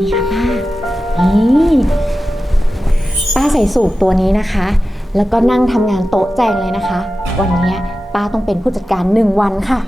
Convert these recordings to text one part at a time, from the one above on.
นี่ค่ะป้านี่ป้าใส่สูตรตัวนี้นะคะ แล้วก็นั่งทำงานโต๊ะแจงเลยนะคะ วันนี้ป้าต้องเป็นผู้จัดการหนึ่งวันค่ะ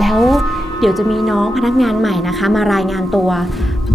แล้วเดี๋ยวจะมีน้องพนักงานใหม่นะคะ มารายงานตัว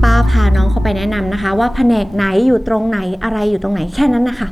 ป้าพาน้องเขาไปแนะนำนะคะ ว่าแผนกไหนอยู่ตรงไหนอะไรอยู่ตรงไหนแค่นั้นนะคะ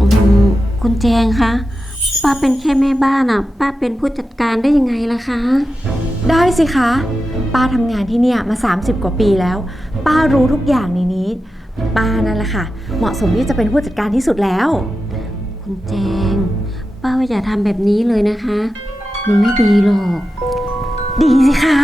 อืมคุณแจงคะป้าเป็นแค่แม่บ้านอะป้าเป็นผู้จัดการได้ยังไงล่ะคะ ได้สิคะ ป้าทำงานที่เนี่ยมา 30 กว่าปีแล้ว ป้ารู้ทุกอย่างในนี้ ป้านั่นแหละค่ะ เหมาะสมที่จะเป็นผู้จัดการที่สุดแล้ว คุณแจง ป้าว่าอย่าทำแบบนี้เลยนะคะ มันไม่ดีหรอก ดีสิคะ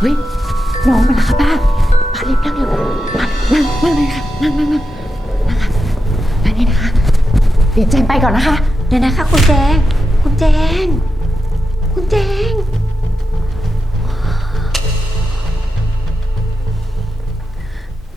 เฮ้ย น้องมาแล้วค่ะป้า ป้ารีบนั่งเร็วป้านั่งนั่งเลยค่ะ นั่งนั่งนั่งนั่งค่ะแล้วนี่นะคะ เดี๋ยวแจงไปก่อนนะคะ เดี๋ยวนะคะ คุณแจง คุณแจง คุณแจง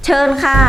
เชิญค่ะ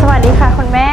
สวัสดีค่ะคุณแม่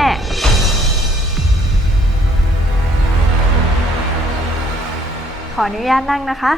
ขออนุญาตนั่งนะคะ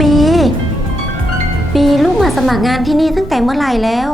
บี บีลูกมาสมัครงานที่นี่ตั้งแต่เมื่อไหร่แล้ว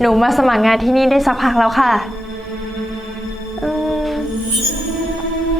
หนูมาสมัครงานที่นี่ได้สักพักแล้วค่ะ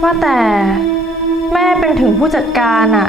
ว่าแต่แม่เป็นถึงผู้จัดการอะ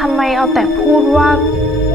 ทำไมเอาแต่พูดว่า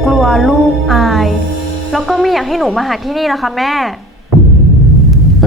กลัวลูกอาย แล้วก็ไม่อยากให้หนูมาหาที่นี่ล่ะคะแม่ เอ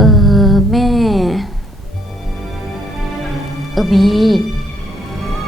อแม่ เออบี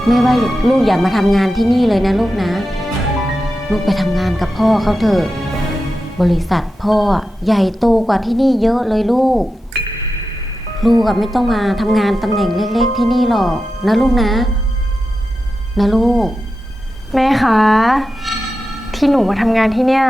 แม่ว่าลูกอย่ามาทำงานที่นี่เลยนะลูกนะ ลูกไปทำงานกับพ่อเขาเถอะ บริษัทพ่อใหญ่โตกว่าที่นี่เยอะเลยลูก ลูกอะไม่ต้องมาทำงานตำแหน่งเล็ก ๆ ที่นี่หรอกนะลูกนะ นะลูก แม่คะ ที่หนูมาทำงานที่เนี่ย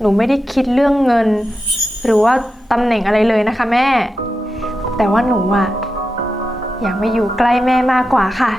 หนูไม่ได้คิดเรื่องเงิน หรือว่าตำแหน่งอะไรเลยนะคะ แม่ แต่ว่าหนูอะอยากมาอยู่ใกล้แม่มากกว่าค่ะ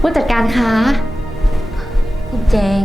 ผู้จัดการคะ คุณแจง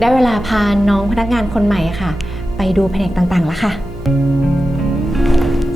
ได้เวลาพาน้องพนักงานคนใหม่ค่ะ ไปดูแผนกต่างๆแล้วค่ะ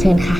เชิญค่ะ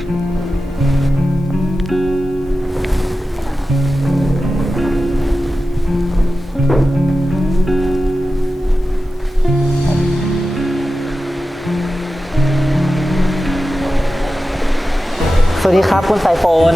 สวัสดีครับ คุณสายฝน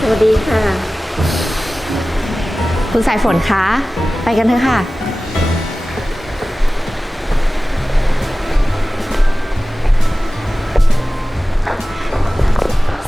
สวัสดีค่ะ คุณสายฝนคะ ไปกันเถอะค่ะ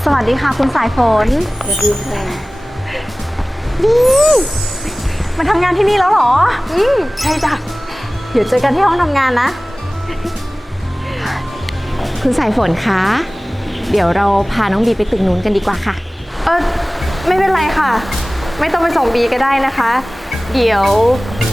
สวัสดีค่ะ คุณสายฝน สวัสดีค่ะมาทำงานที่นี่แล้วเหรอ อืมใช่จ้ะ เดี๋ยวเจอกันที่ห้องทำงานนะ คุณสายฝนคะ เดี๋ยวเราพาน้องบีไปตึกนู้นกันดีกว่าค่ะ เออไม่เป็นไรค่ะ ไม่ต้องไปส่งบีก็ได้นะคะ เดี๋ยว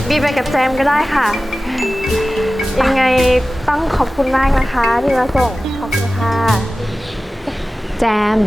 บีไปกับแจมก็ได้ค่ะ ยังไงต้องขอบคุณมากนะคะ ที่มาส่ง ขอบคุณค่ะ แจม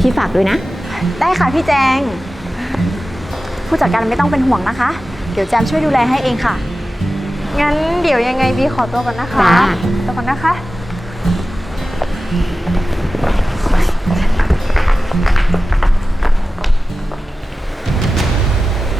พี่ฝากด้วยนะ ได้ค่ะพี่แจง ผู้จัดการไม่ต้องเป็นห่วงนะคะ เดี๋ยวแจมช่วยดูแลให้เองค่ะ งั้นเดี๋ยวยังไงบีขอตัวก่อนนะคะจ้า ตัวก่อนนะคะ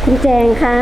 คุณแจงคะ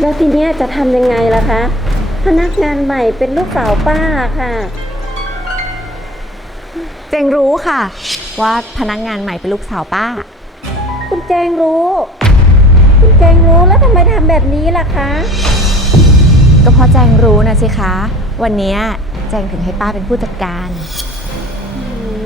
แล้วทีเนี้ยจะทำยังไงล่ะคะ พนักงานใหม่เป็นลูกสาวป้าค่ะ เจงรู้ค่ะ ว่าพนักงานใหม่เป็นลูกสาวป้า คุณแจงรู้ คุณแจงรู้แล้วทำไมทำแบบนี้ล่ะคะ ก็เพราะแจงรู้นะสิคะ วันเนี้ยแจงถึงให้ป้าเป็นผู้จัดการ อื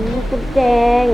มคุณแจง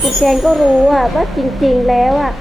คุณแจงก็รู้อะว่าจริงๆแล้วอะ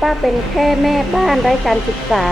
ป้าเป็นแค่แม่บ้านไร้การศึกษา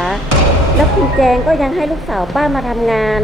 แล้วคุณแจงก็ยังให้ลูกสาวป้ามาทำงาน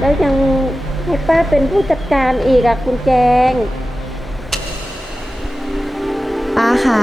แล้วยัง ให้ป้าเป็นผู้จัดการอีกอะคุณแจง ป้าคะ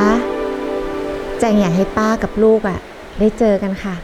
แจงอยากให้ป้ากับลูกอะ่ะได้เจอกันค่ะ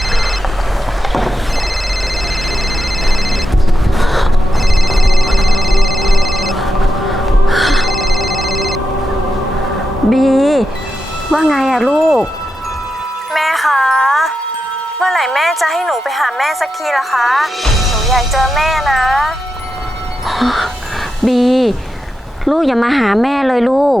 ลูกอย่ามาหาแม่เลยลูก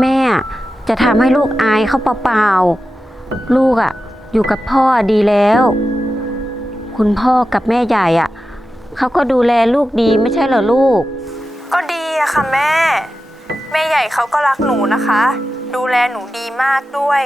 แม่จะทำให้ลูกอายเขาเปล่าๆ ลูกอะอยู่กับพ่อดีแล้ว คุณพ่อกับแม่ใหญ่อะเขาก็ดูแลลูกดีไม่ใช่เหรอลูก ก็ดีอะค่ะแม่ แม่ใหญ่เขาก็รักหนูนะคะ ดูแลหนูดีมากด้วย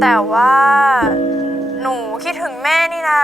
แต่ว่า หนูคิดถึงแม่นี่นา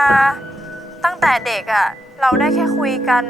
ตั้งแต่เด็กอะเราได้แค่คุยกัน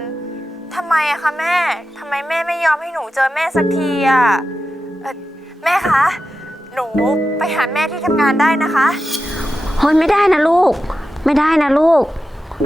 ทำไมอะคะแม่ ทำไมแม่ไม่ยอมให้หนูเจอแม่สักทีอะเอ่อแม่คะ หนูไปหาแม่ที่ทำงานได้นะคะเฮ้ยไม่ได้นะลูก ไม่ได้นะลูก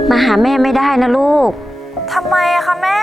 มาหาแม่ไม่ได้นะลูก ทำไมอะคะแม่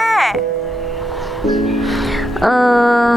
เออ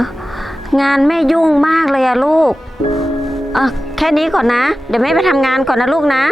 งานแม่ยุ่งมากเลยอะลูกเออแค่นี้ก่อนนะ เดี๋ยวแม่ไปทำงานก่อนนะลูกนะ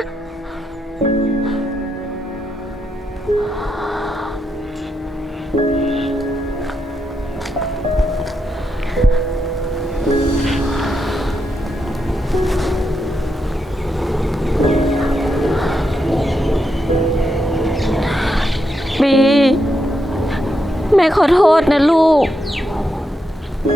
ม่ขอโทษนะลูก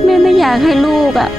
แม่ไม่อยากให้ลูกอะ่ะ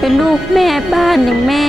เป็นลูกแม่บ้านอย่างแม่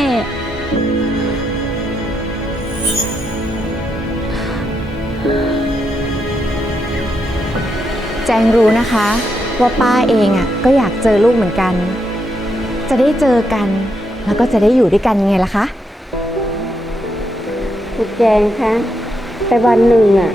แจงรู้นะคะ ว่าป้าเองอะก็อยากเจอลูกเหมือนกัน จะได้เจอกัน แล้วก็จะได้อยู่ด้วยกันยังไงล่ะคะ คุณแจงคะ แต่วันหนึ่งอะ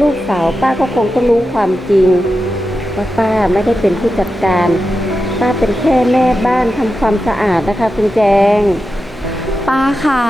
ลูกสาวป้าก็คงต้องรู้ความจริงว่าป้าไม่ได้เป็นผู้จัดการ ป้าเป็นแค่แม่บ้านทำความสะอาดนะคะคุณแจง ป้าคะ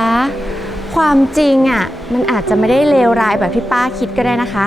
ความจริงอะมันอาจจะไม่ได้เลวร้ายแบบที่ป้าคิดก็ได้นะคะ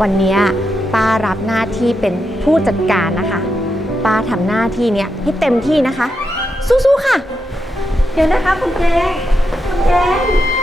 วันเนี้ยป้ารับหน้าที่เป็นผู้จัดการนะคะ ป้าทำหน้าที่เนี้ยให้เต็มที่นะคะ สู้ๆค่ะ เดี๋ยวนะคะคุณแจงคุณแจงตรง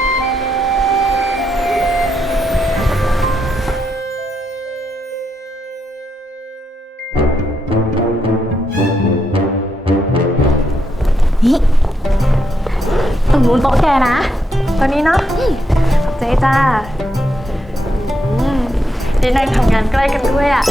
ได้นั่งทำงานใกล้กันด้วยอะ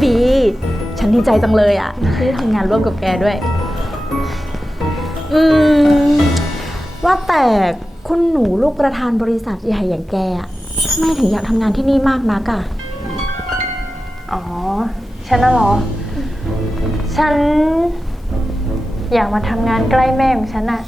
บีฉันดีใจจังเลยอะที่ได้ทำงานร่วมกับแกด้วย อืม ว่าแต่คุณหนูลูกประธานบริษัทใหญ่อย่างแกอะทำไมถึงอยากทำงานที่นี่มากนักอะอ๋อ ฉันน่ะเหรอ ฉัน อยากมาทำงานใกล้แม่ของฉันอะ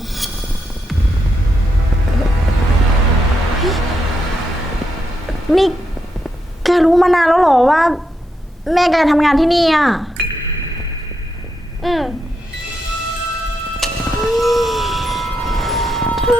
นี่แกรู้มานานแล้วเหรอว่า แม่แกทำงานที่นี่อะ อืม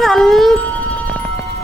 งั้น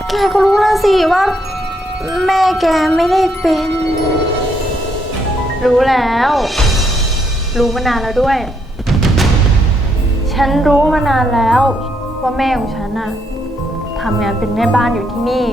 แกก็รู้แล้วสิว่า แม่แกไม่ได้เป็น รู้แล้ว รู้มานานแล้วด้วย ฉันรู้มานานแล้ว ว่าแม่ของฉันอะทำงานเป็นแม่บ้านอยู่ที่นี่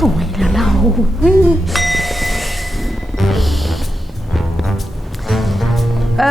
สวยแล้วเรา เอ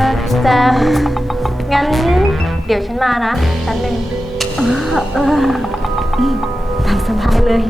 อแจมงั้นเดี๋ยวฉันมานะแป๊บนึงตามสบายเลย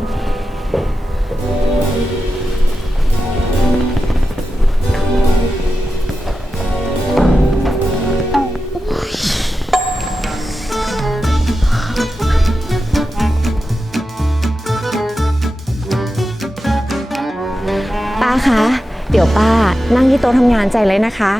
เดี๋ยวป้านั่งที่โต๊ะทำงานใจเลยนะคะ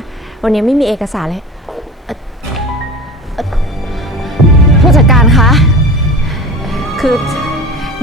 วันนี้ไม่มีเอกสารเลยเอ่อเอ่อผู้จัดการคะ คือ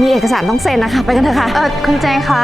มีเอกสารต้องเซ็นนะคะ ไปกันเถอะค่ะ เออคุณแจงคะ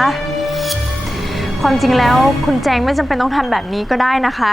ความจริงแล้วคุณแจงไม่จำเป็นต้องทำแบบนี้ก็ได้นะคะ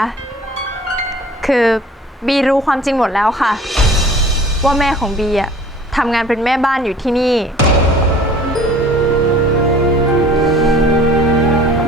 คือบีรู้ความจริงหมดแล้วค่ะ ว่าแม่ของบีอะทำงานเป็นแม่บ้านอยู่ที่นี่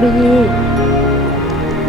บี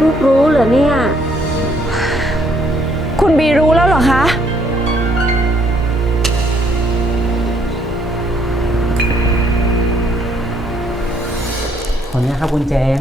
ลูกรู้เหรอเนี่ย คุณบีรู้แล้วเหรอคะ คนนี้ครับคุณแจง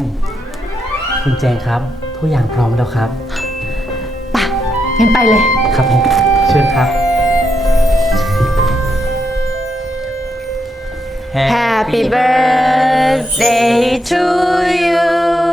คุณแจงครับ ทุกอย่างพร้อมแล้วครับ ไปะงั้นไปเลย ครับผมเชิญครับ Happy birthday to you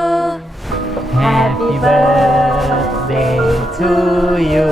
Happy birthday to you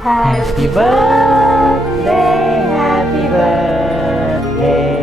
Happy birthday Happy birthday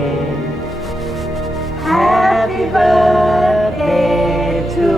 Happy birthday to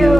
you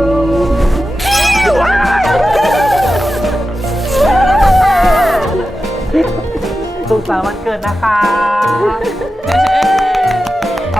สุขสันต์วันเกิดนะคะเอ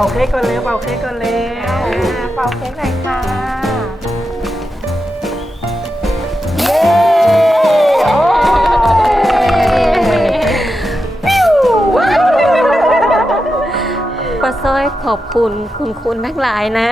าเค้กก่อนเร็วเอาเค้กก่อนเร็วเป่าเค้กหน่อยค่ะป้าสร้อยขอบคุณคุณคุณทั้งหลายนะ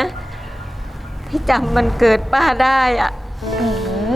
ที่จำมันเกิดป้าได้อะอื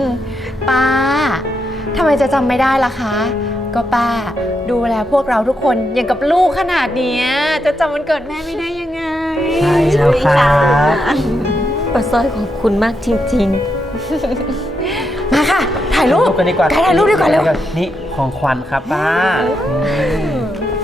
มป้าทำไมจะจำไม่ได้ล่ะคะ ก็ป้า ดูแลพวกเราทุกคนอย่างกับลูกขนาดเนี้ยจะจำวันเกิดแม่ไม่ได้ยังไง ใช่แล้วครับป้าสร้อยขอบคุณมากจริง มาค่ะ ถ่ายรูปกันดีกว่าใกล้ถ่ายรูปดีกว่าเร็วนี่ของขวัญครับป้านี่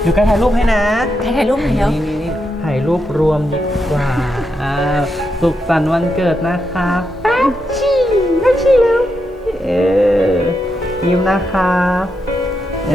อยู่ใกล้ถ่ายรูปให้นะใกล้ถ่ายรูปหน่อยเร็วนี่นี่นี่ถ่ายรูปรวมดีกว่าอ่าสุขสันต์วันเกิดนะครับป้าชีป้าชีแล้วเออยิ้มนะครับเอ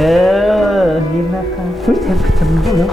อยิ้มนะครับเฮ้ยแจมจำรูปแล้ว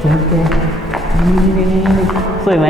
แจมแจม นี่นี่นี่นี่สวยไหม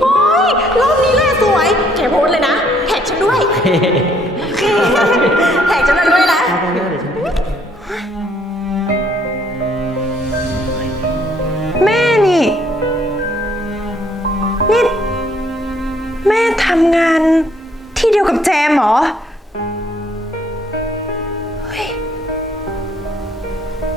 โอ้ยรอบนี้แหละสวยแกโพสเลยนะ แท็กฉันด้วย แท็กฉันด้วย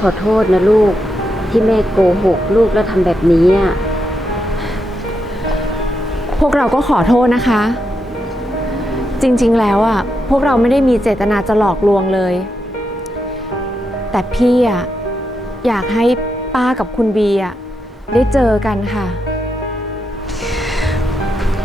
ขอโทษนะลูก ที่แม่โกหกลูกแล้วทำแบบนี้อะพวกเราก็ขอโทษนะคะ จริงๆแล้วอะพวกเราไม่ได้มีเจตนาจะหลอกลวงเลย แต่พี่อะอยากให้ป้ากับคุณบีอะได้เจอกันค่ะ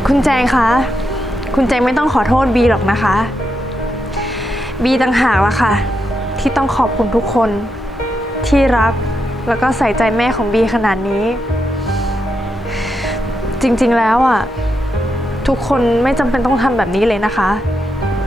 คุณแจงคะ คุณแจงไม่ต้องขอโทษบีหรอกนะคะ บีต่างหากล่ะค่ะ ที่ต้องขอบคุณทุกคน ที่รัก แล้วก็ใส่ใจแม่ของบีขนาดนี้ จริงๆแล้วอะ ทุกคนไม่จำเป็นต้องทำแบบนี้เลยนะคะ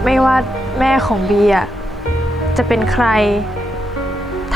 ไม่ว่าแม่ของบีอะจะเป็นใคร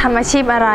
ทำอาชีพอะไร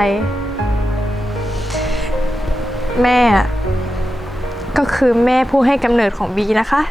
แม่อะก็คือแม่ผู้ให้กำเนิดของบีนะคะ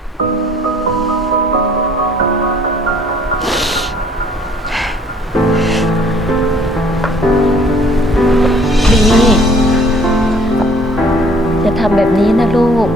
ทำแบบนี้นะลูก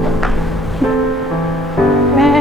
แม่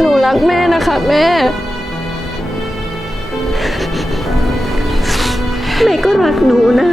หนูรักแม่นะคะแม่ แม่ก็รักหนูนะ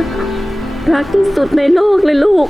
รักที่สุดในโลกเลยลูก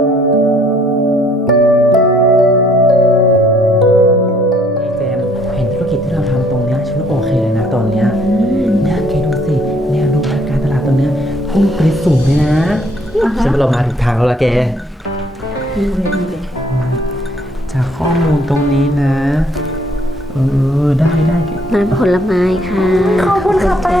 ขอบคุณค่ะป้า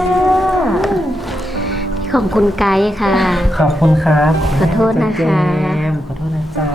ของคุณไกด์ค่ะ ขอบคุณครับขอโทษนะคะแจมขอโทษนะจ๊ะ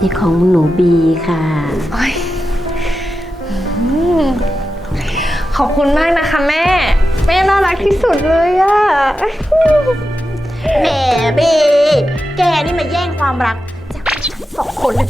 นี่ของหนูบีค่ะ ขอบคุณมากนะคะแม่ แม่น่ารักที่สุดเลยอะแหมบีแกนี่มาแย่งความรักจากฉันสองคนเลย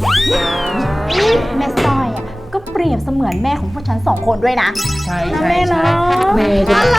แม่สร้อยอะก็เปรียบเสมือนแม่ของพวกฉันสองคนด้วยนะใช่ใช่แม่ใช่เนาะแม่จะอะไร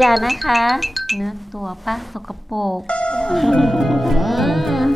อย่านะคะ เนื้อตัวป้าสกปรก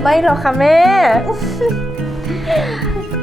ไม่หรอกค่ะแม่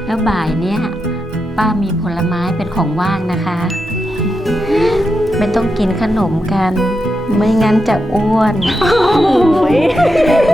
แล้วบ่ายเนี่ยป้ามีผลไม้เป็นของว่างนะคะ ไม่ต้องกินขนมกัน ไม่งั้นจะอ้วน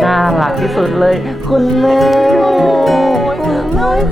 น่ารักที่สุดเลย คุณแม่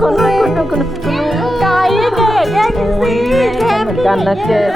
คุณแม่คุณแม่คุณแม่คุณแม่ไก่เด็กแย่งกันสิแคมเหมือนกันนะเจน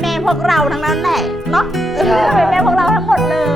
แม่พวกเราทั้งนั้นแหละเนาะเป็นแม่พวกเราทั้งหมดเลย